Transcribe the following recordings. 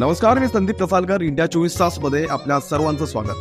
नमस्कार मी संदीप कसालकर इंडिया चोवीस तासमध्ये आपल्या सर्वांचं स्वागत.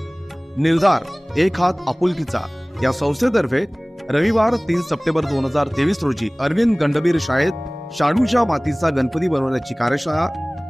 निर्धार एक हात आपुलकीचा. या संस्थेतर्फे रविवार तीन सप्टेंबर दोन हजार तेवीस रोजी अरविंद गंडबीर शाळेत शाडूच्या मातीचा गणपती बनवण्याची कार्यशाळा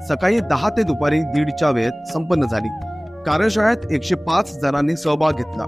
सकाळी दहा ते दुपारी दीडच्या वेळेत संपन्न झाली. कार्यशाळेत एकशे पाच जणांनी सहभाग घेतला.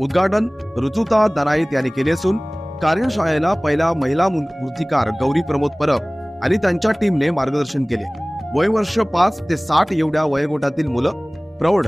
उद्घाटन ऋतुता दनाईत यांनी केले असून कार्यशाळेला पहिला महिला मू- मूर्तिकार गौरी प्रमोद परब आणि त्यांच्या टीमने मार्गदर्शन केले. वयवर्ष पाच ते साठ एवढ्या वयोगटातील मुलं प्रौढ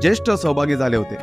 ज्येष्ठ सहभागी झाले होते.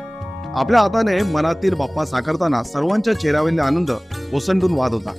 आपल्या हाताने मनातील बाप्पा साकारताना सर्वांच्या चेहऱ्यावरील आनंद ओसंडून वाद होता.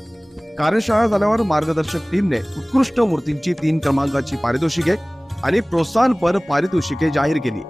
कार्यशाळा झाल्यावर मार्गदर्शक टीमने उत्कृष्ट मूर्तींची तीन क्रमांकाची पारितोषिके आणि प्रोत्साहनपर पारितोषिके जाहीर केली.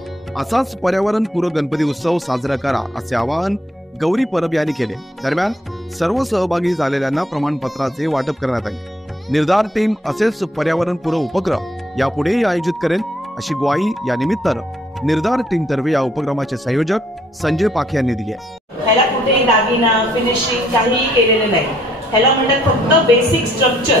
असाच पर्यावरणपूरक गणपती उत्सव साजरा करा असे आवाहन गौरी परब यांनी केले. दरम्यान सर्व सहभागी झालेल्यांना प्रमाणपत्राचे वाटप करण्यात आले. निर्धार टीम असेच पर्यावरणपूरक उपक्रम यापुढेही आयोजित करेल अशी ग्वाही या निमित्तानं निर्धार टीम तर्फे या उपक्रमाचे संयोजक संजय पाखे यांनी दिली आहे. ह्याला कुठेही दागिना फिनिशिंग काहीही केलेलं नाही. ह्याला म्हणतात फक्त बेसिक स्ट्रक्चर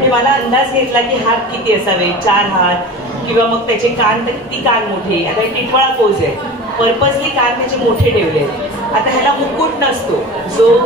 हे मला अंदाज घेतला की हात किती असावे? चार हात. किंवा मग त्याचे कान तर किती कान मोठे? आता टिटवाळा पोज आहे. पर्पजली कान त्याचे मोठे ठेवले आता ह्याला मुकुट नसतो. जो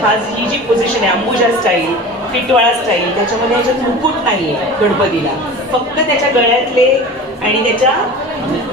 हा ही जी पोझिशन आहे अंबुजा स्टाईल टिटवाळा स्टाईल त्याच्यामध्ये ह्याच्यात मुकुट नाहीये गणपतीला. फक्त त्याच्या गळ्यातले आणि त्याच्या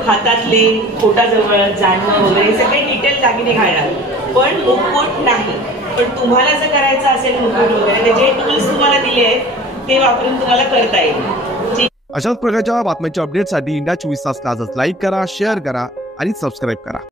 हातातले पोटाजवळ जाणं वगैरे सगळे डिटेल दागिने घालणार. पण मुकुट नाही. पण तुम्हाला जर करायचं असेल मुकुट वगैरे जे टूल्स तुम्हाला दिले आहेत ते वापरून तुम्हाला करता येईल. ठीक अशाच प्रकारच्या बातम्यांच्या अपडेटसाठी इंडिया चोवीस तास आजच लाईक करा शेअर करा आणि सबस्क्राईब करा.